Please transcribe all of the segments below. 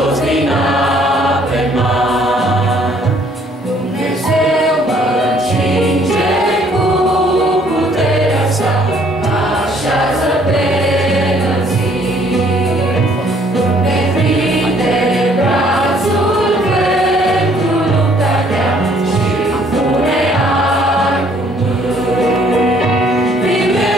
Jesús vino.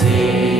see.